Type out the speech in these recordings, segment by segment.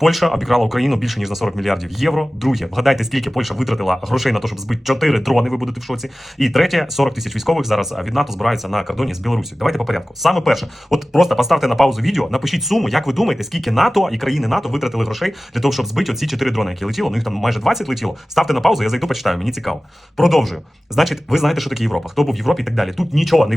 Польща обікрала Україну більше ніж на 40 мільярдів євро. Друге, вгадайте, скільки Польща витратила грошей на те, щоб збити 4 дрони. Ви будете в шоці. І третє, 40 тисяч військових зараз від НАТО збираються на кордоні з Білорусі. Давайте по порядку. Саме перше, от просто поставте на паузу відео, напишіть суму, як ви думаєте, скільки НАТО і країни НАТО витратили грошей для того, щоб збити оці 4 дрони, які летіло. Ну їх там майже 20 летіло. Ставте на паузу, я зайду, почитаю. Мені цікаво. Продовжую. Значить, ви знаєте, що таке Європа. Хто був в Європі і так далі. Тут нічого не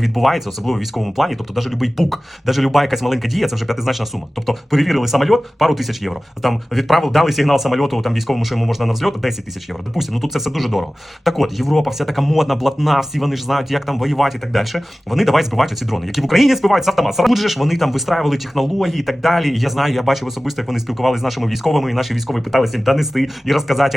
відбувається, особливо в військовому плані. Тобто, навіть любий пук, навіть люба якась маленька дія, це вже п'ятизначна сума. Тобто перевірили самоліт, пару тисяч євро. Там відправили, дали сигнал самольоту там військовому, що йому можна на взльот, 10 тисяч євро. Допустимо, ну тут це все дуже дорого. Так от, Європа, вся така модна, блатна, всі вони ж знають, як там воювати і так далі. Вони давай збивають оці дрони, які в Україні збивають з автомат. Тут же ж вони там вистраювали технології і так далі. Я знаю, я бачив особисто, як вони спілкувалися з нашими військовими, і наші військові питалися їм донести і розказати,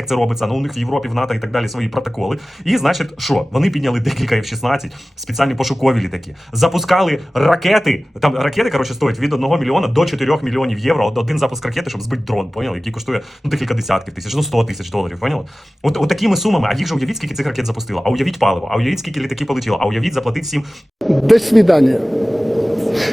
як це робиться. Ну у них в Європі, в НАТО і так далі свої протоколи. І значить, що вони підняли декілька F-16, спеціальні пошукові літаки, запускали ракети. Там ракети, коротше, стоять від 1 мільйона до 4 мільйонів євро. Один запуск ракети, щоб збити дрон, поняв, який коштує ну декілька десятків тисяч, ну 100 тисяч доларів. Поняв? От, от такими сумами. А їх же уявіть, скільки цих ракет запустило, а уявіть паливо, а уявіть, скільки літаків полетіло, а уявіть, заплатить всім До свидання.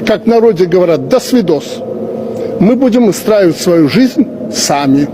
Как в народе говорять, до свідос. Ми будемо устраивать свою жизнь сами.